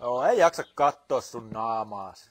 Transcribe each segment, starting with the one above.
Joo, ei jaksa katsoa sun naamaas.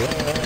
Vitun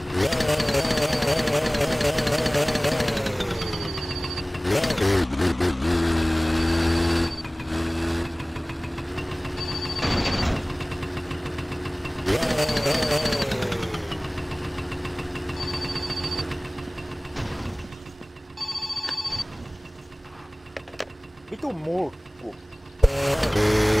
mulkku. Viisisataa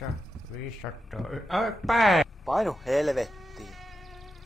kahdeksan, viisisataa y- Ai, päin! Painu helvettiin.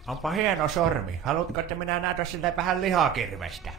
Onpa hieno sormi. Haluatko, että minä näytän sille vähän lihakirvestä?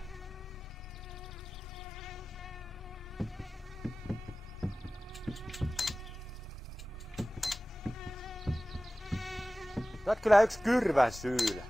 Sä oot kyllä yksi kyrvän syylä.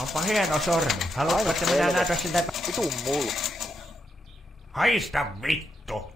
Onpa hieno sormi. Haluatko, että minä näytän sille... Vitun mulkku. Haista vittu!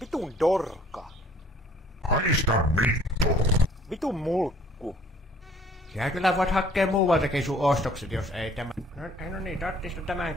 Vitun dorka. Haista vittu! Vitun mulkku. Sä kyllä voit hakea muualtakin sun ostokset, jos ei tämä... No, no niin, tattista tämän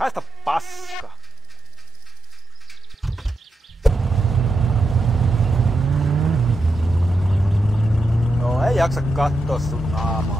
Haista paska. No ei jaksa katsoa sun naamaa.